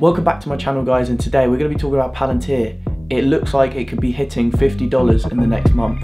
Welcome back to my channel guys and today we're going to be talking about Palantir. It looks like it could be hitting $50 in the next month.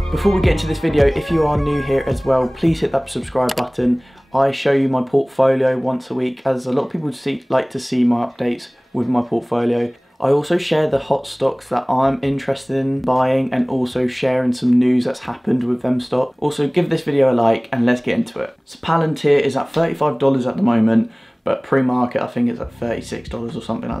Before we get into this video, if you are new here as well, please hit that subscribe button. I show you my portfolio once a week as a lot of people see, like to see my updates with my portfolio. I also share the hot stocks that I'm interested in buying and also sharing some news that's happened with them stock. Also give this video a like and let's get into it. So Palantir is at $35 at the moment but pre-market I think it's at $36 or something like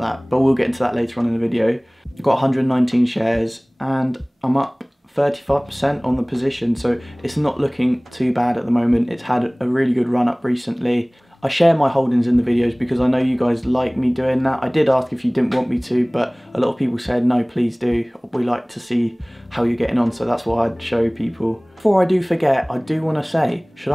that but we'll get into that later on in the video. I've got 119 shares and I'm up 35% on the position so it's not looking too bad at the moment. It's had a really good run up recently. I share my holdings in the videos because I know you guys like me doing that. I did ask if you didn't want me to, but a lot of people said, no, please do. We like to see how you're getting on, so that's why I'd show people. Before I do forget, I do want to say, should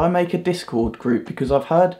I make a Discord group? Because I've heard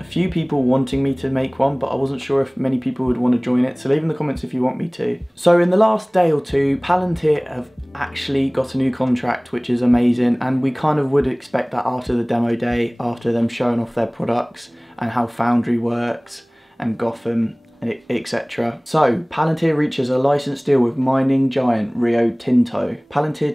a few people wanting me to make one, but I wasn't sure if many people would want to join it, so leave in the comments if you want me to. So in the last day or two, Palantir have actually got a new contract, which is amazing, and we kind of would expect that after the demo day, after them showing off their products and how Foundry works and Gotham and etc. So, Palantir reaches a license deal with mining giant Rio Tinto. Palantir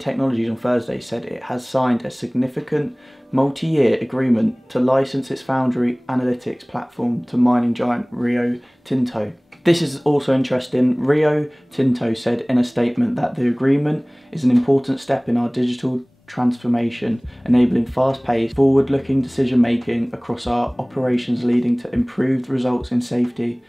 Technologies on Thursday said it has signed a significant multi-year agreement to license its Foundry analytics platform to mining giant Rio Tinto. This is also interesting. Rio Tinto said in a statement that the agreement is an important step in our digital transformation, enabling fast-paced, forward-looking decision-making across our operations leading to improved results in safety,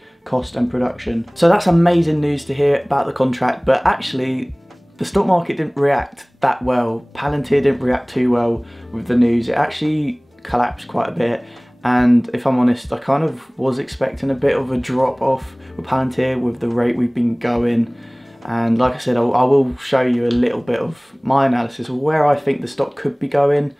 cost and production. So that's amazing news to hear about the contract, but actually the stock market didn't react that well. Palantir didn't react too well with the news. It actually collapsed quite a bit and if I'm honest, I kind of was expecting a bit of a drop off with Palantir with the rate we've been going and like I said, I, I will show you a little bit of my analysis of where I think the stock could be going,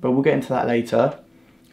but we'll get into that later.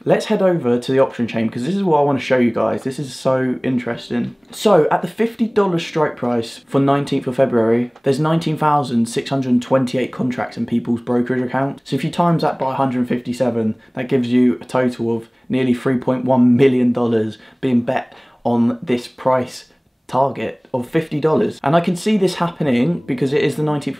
Let's head over to the option chain because this is what I want to show you guys. This is so interesting. So at the $50 strike price for 19th of February, there's 19,628 contracts in people's brokerage account. So if you times that by 157, that gives you a total of nearly $3.1 million being bet on this price target of $50. And I can see this happening because it is the 19th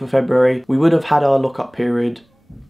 of February. We would have had our lockup period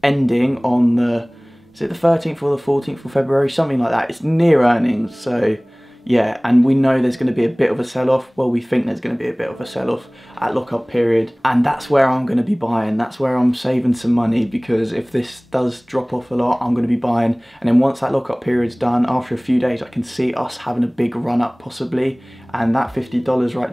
ending on the, is it the 13th or the 14th of February? Something like that. It's near earnings, so yeah, and we know there's going to be a bit of a sell-off. Well, we think there's going to be a bit of a sell-off at lockup period. And that's where I'm going to be buying. That's where I'm saving some money because if this does drop off a lot, I'm going to be buying. And then once that lockup period's done, after a few days, I can see us having a big run up possibly. And that $50 right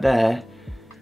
there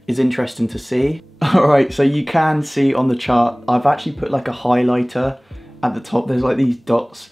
is interesting to see. All right, so you can see on the chart, I've actually put like a highlighter at the top. There's like these dots.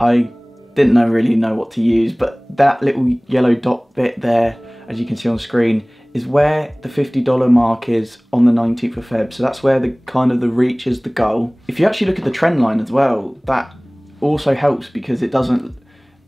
I didn't know really know what to use, but that little yellow dot bit there, as you can see on screen, is where the $50 mark is on the 19th of Feb. So that's where the kind of the reach is the goal. If you actually look at the trend line as well, that also helps because it doesn't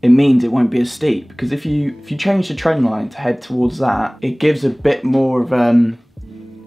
it means it won't be as steep because if you if you change the trend line to head towards that it gives a bit more of um,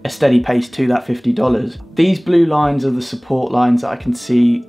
a steady pace to that $50. These blue lines are the support lines that I can see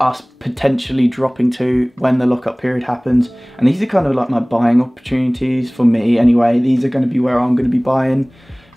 us potentially dropping to when the lockup period happens. And these are kind of like my buying opportunities for me anyway. These are going to be where I'm going to be buying.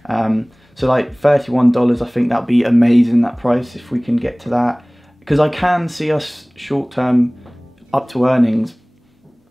Um, so like $31, I think that'd be amazing, that price, if we can get to that. Because I can see us short term up to earnings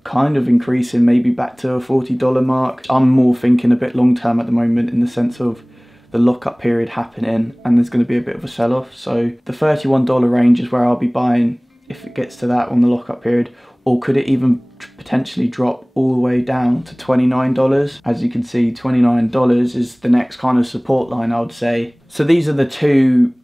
kind of increasing maybe back to a $40 mark. I'm more thinking a bit long term at the moment in the sense of the lockup period happening and there's going to be a bit of a sell-off. So the $31 range is where I'll be buying if it gets to that on the lockup period or could it even potentially drop all the way down to $29? As you can see, $29 is the next kind of support line, I would say. So these are the two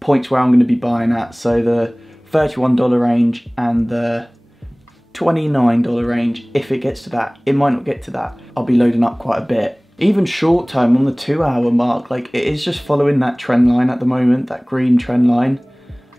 points where I'm going to be buying at. So the $31 range and the $29 range, if it gets to that. It might not get to that. I'll be loading up quite a bit even short term on the two hour mark, like it is just following that trend line at the moment, that green trend line.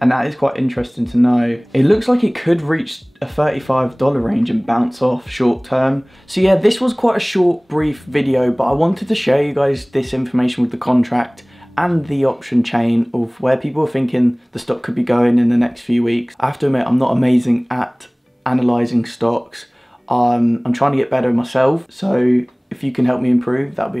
And that is quite interesting to know. It looks like it could reach a $35 range and bounce off short term. So yeah, this was quite a short, brief video, but I wanted to share you guys this information with the contract and the option chain of where people are thinking the stock could be going in the next few weeks. I have to admit, I'm not amazing at analysing stocks. Um, I'm trying to get better myself, so if you can help me improve, that'd be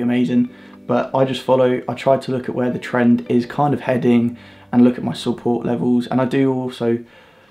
amazing. But I just follow, I try to look at where the trend is kind of heading and look at my support levels. And I do also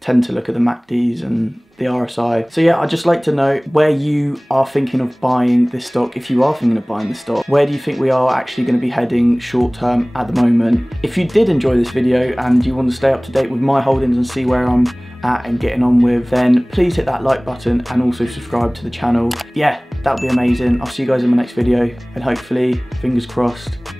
tend to look at the MACDs and the RSI. So yeah, I'd just like to know where you are thinking of buying this stock, if you are thinking of buying this stock. Where do you think we are actually going to be heading short term at the moment? If you did enjoy this video and you want to stay up to date with my holdings and see where I'm at and getting on with, then please hit that like button and also subscribe to the channel. Yeah, that would be amazing. I'll see you guys in my next video and hopefully, fingers crossed,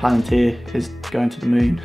Palantir is going to the moon.